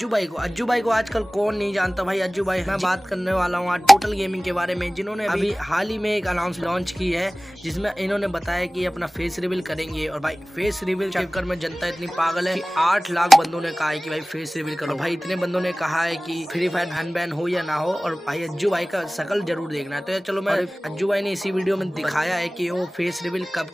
अज्जू भाई को। अज्जू भाई को आजकल कौन नहीं जानता भाई। अज्जू भाई मैं बात करने वाला हूँ आज टोटल गेमिंग के बारे में जिन्होंने अभी हाल ही में एक अनाउंस लॉन्च की है जिसमें इन्होंने बताया कि अपना फेस रिवील करेंगे। और भाई फेस रिवील चक्कर में जनता इतनी पागल है कि आठ लाख बंदों ने कहा है कि भाई फेस रिवील करो। भाई इतने बंदों ने कहा है कि फ्री फायर बैन बैन हो या ना हो और भाई अज्जू भाई का शकल ज़रूर देखना है। तो यार चलो मैं अज्जू भाई ने इसी वीडियो में दिखाया है कि वो फेस रिविल कब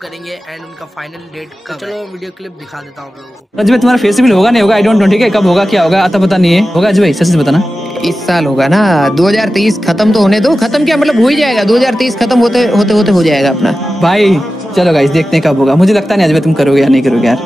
करेंगे एंड उनका फाइनल डेट कब चलो वीडियो क्लिप दिखा देता हूँ आप लोगों को। रज भाई तुम्हारा होगा नहीं होगा आई डोंट नो ठीक है कब होगा क्या होगा आता पता नहीं है। होगा अजय भाई सच से बताना। इस साल होगा ना। 2023 खत्म तो होने दो। खत्म क्या मतलब हो ही जाएगा? 2023 खत्म होते होते होते हो जाएगा अपना। भाई चलो गाइस देखते हैं कब होगा। मुझे लगता नहीं अजय भाई तुम करोगे या नहीं करोगे यार।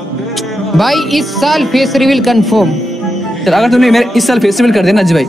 भाई इस साल फेस रिवील कंफर्म चलो अगर तुमने मेरे इस साल फेस्टिवल कर देना अजय भाई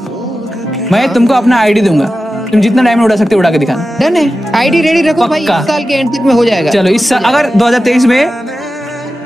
मैं तुमको अपना आईडी दूँगा। तुम जितना डायमंड उड़ा सकते हो उड़ा के दिखाना। डन है। आईडी रेडी रखो भाई इस साल के एंड तक में हो जाएगा। चलो इस साल अगर 2023 में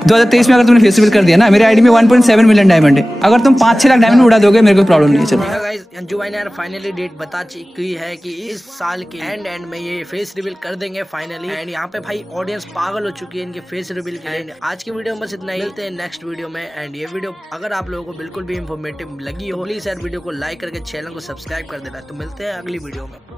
2023 में अगर तुमने फेस्टिवल कर दिया ना मेरे आईडी में 1.7 मिलियन डायमंड है। अगर तुम पाँच छह लाख डायमंड उड़ा दोगे मेरे को प्रॉब्लम नहीं है चलो। अंजू भाई ने यार फाइनली डेट बता चुकी है कि इस साल के एंड एंड में ये फेस रिवील कर देंगे फाइनली एंड यहाँ पे भाई ऑडियंस पागल हो चुकी है इनके फेस रिवील के लिए। आज की वीडियो में बस इतना ही। मिलते हैं नेक्स्ट वीडियो में। एंड ये वीडियो अगर आप लोगों को बिल्कुल भी इंफॉर्मेटिव लगी हो प्लीज़ यार वीडियो को लाइक करके चैनल को सब्सक्राइब कर देना। तो मिलते हैं अगली वीडियो में।